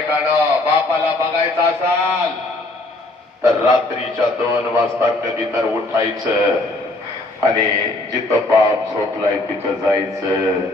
नालायकानं बापाला बघायचं असाल तर रात्रीच्या दोन वाजता कधी तर उठायचं आणि जिथं बाप झोपलाय तिथं जायचं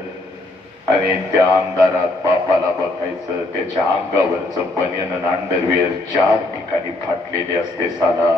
आणि त्या अंधारात बापाला बघायचं. त्याच्या अंगावरचं बनियन अंडरवेअर चार ठिकाणी फाटलेले असते साधा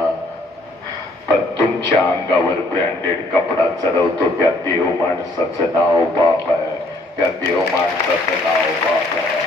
पण तुमच्या अंगावर ब्रँडेड कपडा चढवतो त्या देव माणसाचं नाव बाप आहे. त्या देव माणसाचं नाव बाप आहे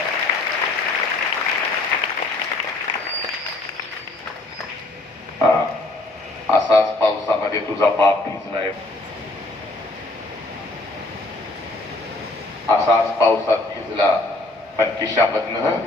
हा असाच पावसामध्ये तुझा बाप भिजलाय असाच पावसात भिजला पण खिशामधनं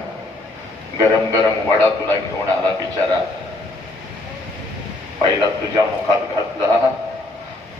गरम गरम वडा तुला घेऊन आला बिचारा पहिला तुझ्या मुखात घातला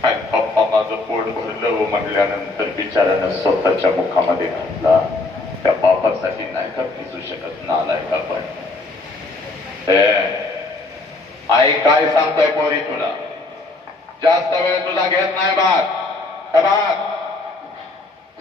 आणि पप्पा माझं पोट भरलं म्हटल्यानंतर म्हणल्यानंतर बिचारानं स्वतःच्या मुखामध्ये घातला त्या बापासाठी नाही का भिजू शकत नालाय का पण आई काय सांगताय पोरी तुला जास्त वेळ तुला घेत नाही बाग बाग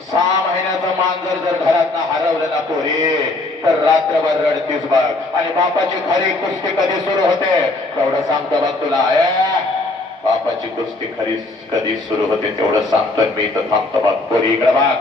सहा महिन्याचं मांजर जर घरात हरवलं ना पोरी तर रात्रभर रडतीस बघ आणि बापाची खरी कुस्ती कधी सुरू होते? तेवढं सांगतो बघ तुला. ए बापाची कुस्ती खरी कधी सुरू होते तेवढं सांगतो मी तर थांबतो बघ. पोरी इकडे बाग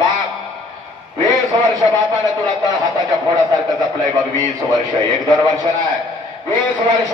बाग वीस वर्ष बापाने तुला तळ हाताच्या फोडासारखं जपलंय बघ. वीस वर्ष. एक दोन वर्ष नाही. वीस वर्ष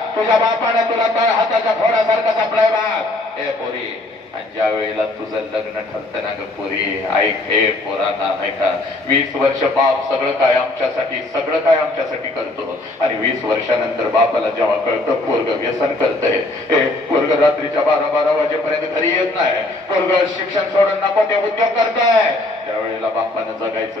तुझ्या बापाने तुला तळ हाताच्या फोडासारखा जपलंय बघ. ए पोरी. आणि ज्या वेळेला तुझं लग्न ठरतं ना ग पोरी ऐक हे पोरांना ऐका. वीस वर्ष बाप सगळं काय आमच्यासाठी सगळं काय आमच्यासाठी करतो. आणि वीस वर्षानंतर बापाला जेव्हा कळतं पोरग व्यसन करतंय हे पोरग रात्रीच्या बारा बारा वाजेपर्यंत घरी येत नाही. पोरग शिक्षण सोडून नको ते उद्योग करतंय. त्यावेळेला बापानं जगायचं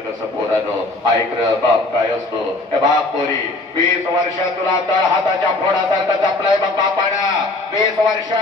कसं पोरानं? ऐक र बाप काय असतो? हे बाप पोरी वीस वर्ष तुला तळ हाताच्या फोडासारखं जपलाय बघ बापानं. वीस वर्ष.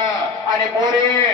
आणि पोरी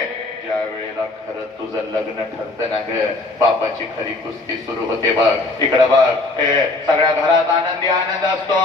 ज्या वेळेला खरं तुझं लग्न ठरत ना ग. बापाची खरी कुस्ती सुरू होते बघ. इकडं बघ. हे सगळ्या घरात आनंदी आनंद असतो.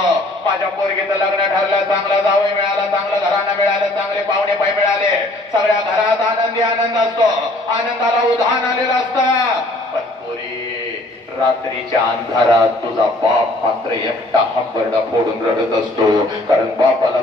माझ्या पोरगीचं लग्न ठरलं चांगला जावई मिळाला चांगलं घरांना मिळालं चांगले पाहुणे पाय मिळाले. सगळ्या घरात आनंदी आनंद असतो. आनंदाला उधाण आलेलं असतं. पण पोरी रात्रीच्या अंधारात तुझा बाप मात्र एकटा हंबरडा फोडून रडत असतो. कारण बापाला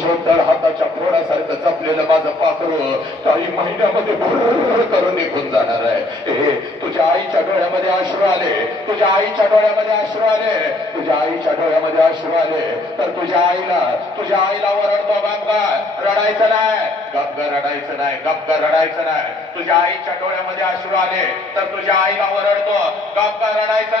वीस हाताच्या फोडासारखं जपलेलं माझं पाखरू काही महिन्यामध्ये करून निघून जाणार आहे. हे तुझ्या आईच्या डोळ्यामध्ये अश्रू आले. तुझ्या आईच्या डोळ्यामध्ये अश्रू आले. तुझ्या आईच्या डोळ्यामध्ये अश्रू आले. तर तुझ्या आईला तुझ्या आईला ओरडतो बाबा रडायचं नाही. गप्प रडायचं नाही. गप्प रडायचं नाही. तुझ्या आईच्या डोळ्यामध्ये अश्रू आले. तर तुझ्या आईला ओरडतो. गप्प रडायचं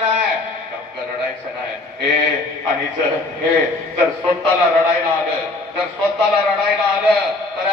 नाही. गपगा रडायचं नाही. हे आणि जर हे जर स्वतःला रडायला आलं जर स्वतःला रडायला आलं तर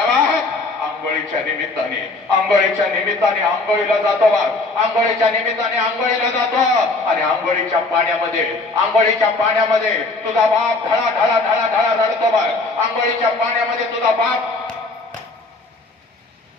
आंघोळीच्या निमित्ताने आंघोळीच्या निमित्ताने आंघोळीला जातो बघ आंघोळीच्या निमित्ताने आंघोळीला जातो. आणि आंघोळीच्या पाण्यामध्ये आंघोळीच्या पाण्यामध्ये तुझा बाप ढळा ढळा ढळा ढळा रडतो बघ आंघोळीच्या पाण्यामध्ये तुझा बाप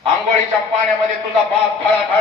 आंघोळीच्या पाण्यामध्ये तुझा बाप ढळा ढळा